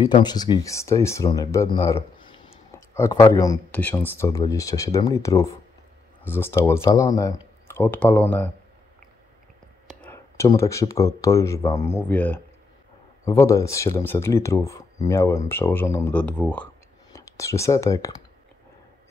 Witam wszystkich z tej strony Bednar. Akwarium 1127 litrów zostało zalane, odpalone. Czemu tak szybko, to już Wam mówię. Woda jest 700 litrów. Miałem przełożoną do dwóch 300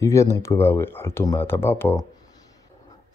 i w jednej pływały Altume Atabapo,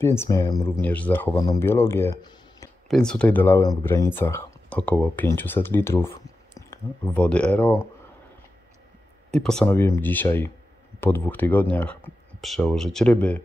więc miałem również zachowaną biologię, więc tutaj dolałem w granicach około 500 litrów wody RO i postanowiłem dzisiaj po dwóch tygodniach przełożyć ryby.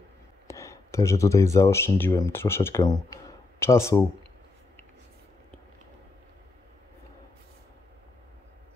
Także tutaj zaoszczędziłem troszeczkę czasu.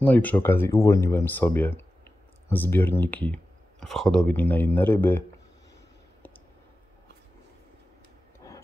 No i przy okazji uwolniłem sobie zbiorniki w hodowli na inne ryby.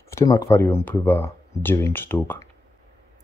W tym akwarium pływa 9 sztuk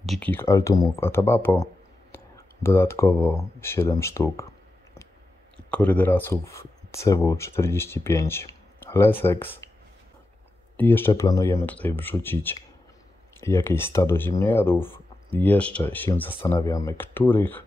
dzikich altumów atabapo, dodatkowo 7 sztuk koryderasów CW45 Lesex i jeszcze planujemy tutaj wrzucić jakieś stado ziemniojadów. Jeszcze się zastanawiamy, których.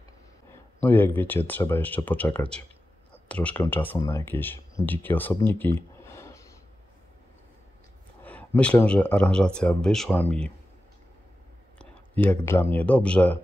No i jak wiecie, trzeba jeszcze poczekać troszkę czasu na jakieś dzikie osobniki. Myślę, że aranżacja wyszła mi jak dla mnie dobrze.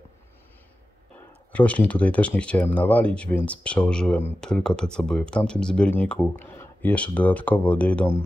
Roślin tutaj też nie chciałem nawalić, więc przełożyłem tylko te, co były w tamtym zbiorniku. Jeszcze dodatkowo odejdą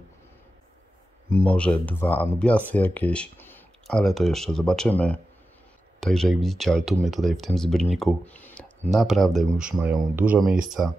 może dwa anubiasy jakieś, ale to jeszcze zobaczymy. Także jak widzicie, altumy tutaj w tym zbiorniku naprawdę już mają dużo miejsca.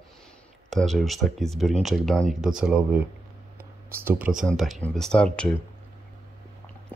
Także już taki zbiorniczek dla nich docelowy w 100% im wystarczy.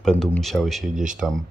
Będą musiały się gdzieś tam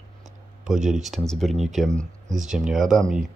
podzielić tym zbiornikiem z ziemniojadami.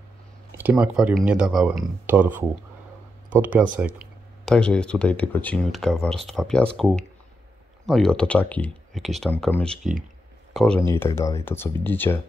W tym akwarium nie dawałem torfu pod piasek, także jest tutaj tylko cieniutka warstwa piasku, no i otoczaki, jakieś tam kamyczki, korzenie i tak dalej, to co widzicie.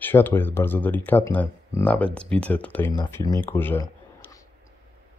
Światło jest bardzo delikatne, nawet widzę tutaj na filmiku, że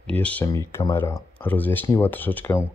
jeszcze mi kamera rozjaśniła troszeczkę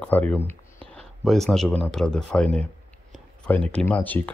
akwarium, bo jest na żywo naprawdę fajny, fajny klimacik.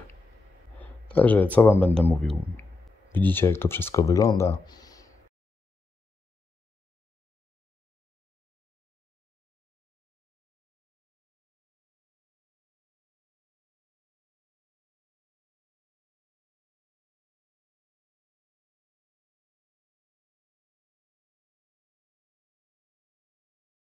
Także co Wam będę mówił? Widzicie, jak to wszystko wygląda.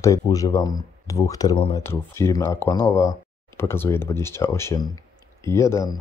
Tutaj używam dwóch termometrów firmy Aquanowa. Pokazuje 28,1.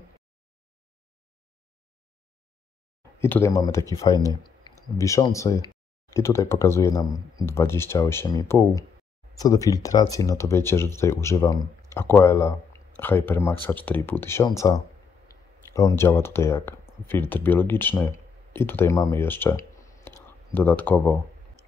I tutaj mamy taki fajny wiszący. I tutaj pokazuje nam 28,5. Co do filtracji, no to wiecie, że tutaj używam Aquaela Hypermaxa 4500. On działa tutaj jak filtr biologiczny. I tutaj mamy jeszcze dodatkowo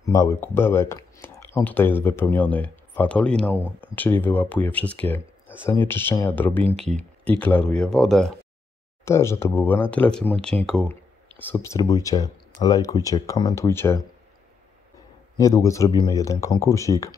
mały kubełek on tutaj jest wypełniony fatoliną, czyli wyłapuje wszystkie zanieczyszczenia, drobinki i klaruje wodę. Także to było na tyle w tym odcinku. Subskrybujcie, lajkujcie, komentujcie. Niedługo zrobimy jeden konkursik.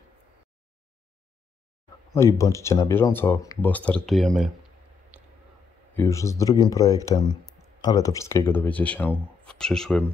No i bądźcie na bieżąco, bo startujemy już z drugim projektem, ale to wszystkiego dowiecie się w przyszłym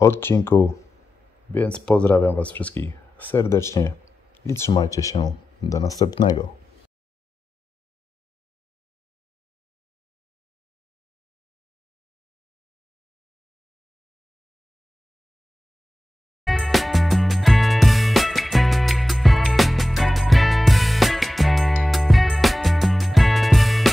odcinku. Więc pozdrawiam Was wszystkich serdecznie i trzymajcie się. Do następnego.